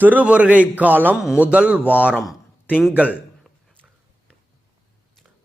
திருவருகை காலம் முதல் வாரம் திங்கள்.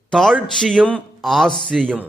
தாழ்ச்சியும் ஆசியும்.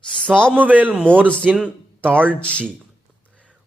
சாமுவேல் மோர்ஸின் தாழ்ச்சி.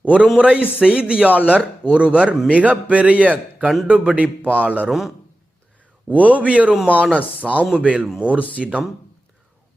ஒருமுறை செய்தியாளர் ஒருவர் மிகப்பெரிய கண்டுபிடிப்பாளரும் ஓவியருமான சாமுவேல் மோர்ஸிடம்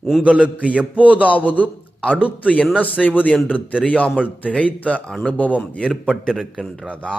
உங்களுக்கு எப்போதாவது அடுத்து என்ன செய்வது என்று தெரியாமல் திகைத்த அனுபவம் ஏற்பட்டிருக்கின்றதா?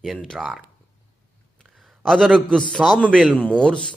என்றார். அதற்கு சாமுவேல் மோர்ஸ்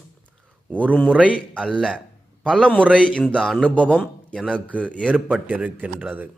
ஒரு முறை அல்ல பல முறை இந்த அனுபவம் எனக்கு ஏற்பட்டிருக்கின்றது.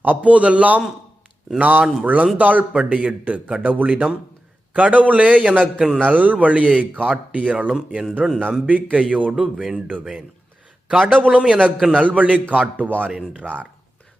அப்போதெல்லாம் நான் முழந்தாள் படியிட்டு கடவுளிடம் கடவுளே எனக்கு நல்வழியை காட்டியறலும் என்று நம்பிக்கையோடு வேண்டுவேன். கடவுளும் எனக்கு நல்வழி காட்டுவார் என்றார்.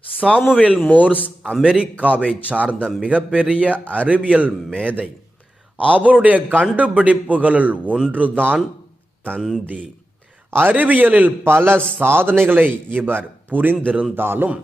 சாமுவேல் மோர்ஸ் அமெரிக்காவை சார்ந்த மிகப்பெரிய அறிவியல் மேதை. அவருடைய கண்டுபிடிப்புகளுள் ஒன்றுதான் தந்தி. அறிவியலில் பல சாதனைகளை இவர் புரிந்திருந்தாலும்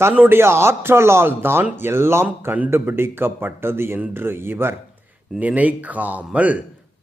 தன்னுடைய ஆற்றலால் தான் எல்லாம் கண்டுபிடிக்கப்பட்டது என்று இவர் நினைக்காமல்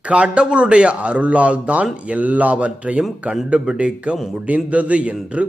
கடவுளுடைய அருளால் தான் எல்லாவற்றையும் கண்டுபிடிக்க முடிந்தது என்று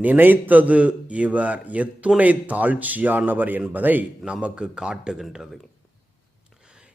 நினைத்தது இவர் எத்துணை தாழ்ச்சியானவர் என்பதை நமக்கு காட்டுகின்றது.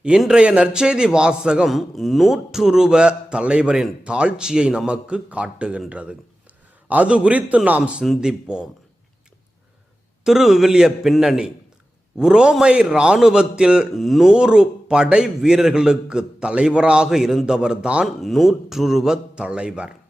இன்றைய நற்செய்தி வாசகம் நூற்றுருவ தலைவரின் தாழ்ச்சியை நமக்கு காட்டுகின்றது. அது குறித்து நாம் சிந்திப்போம். திருவிவிலிய பின்னணி உரோமை இராணுவத்தில் நூறு படை வீரர்களுக்கு தலைவராக இருந்தவர்தான் நூற்றுருவ தலைவர்.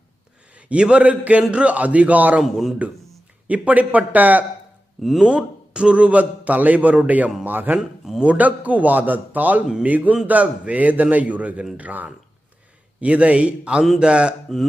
இவருக்கென்று அதிகாரம் உண்டு. இப்படிப்பட்ட நூற்றுருவ தலைவருடைய மகன் முடக்குவாதத்தால் மிகுந்த வேதனையுறுகின்றான். இதை அந்த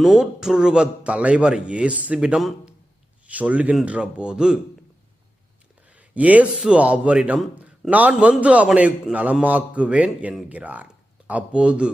நூற்றுருவ தலைவர் இயேசுவிடம் சொல்கின்ற போது இயேசு அவரிடம் நான் வந்து அவனை நலமாக்குவேன் என்கிறார். அப்போது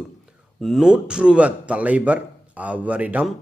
நூற்றுவ தலைவர் அவரிடம்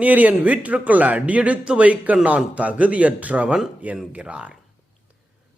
நீர் என் வீட்டிற்குள் அடியெடுத்து வைக்க நான் தகுதியற்றவன் என்கிறார்.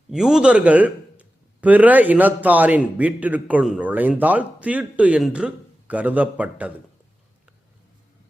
யூதர்கள் பிற இனத்தாரின் வீட்டிற்குள் நுழைந்தால் தீட்டு என்று கருதப்பட்டது.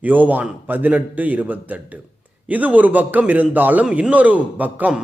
யோவான் பதினெட்டு இருபத்தெட்டு. இது ஒரு பக்கம் இருந்தாலும் இன்னொரு பக்கம்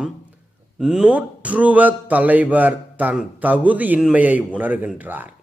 நூற்றுவ தலைவர் தன் தகுதியின்மையை உணர்கின்றார்.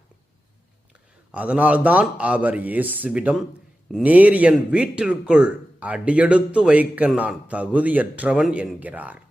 அதனால்தான் அவர் இயேசுவிடம் நீர் என் வீட்டிற்குள் அடியெடுத்து வைக்க நான் தகுதியற்றவன் என்கிறார்.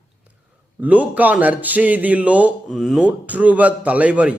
லூக்கா நற்செய்தியிலோ நூற்றுவ தலைவர்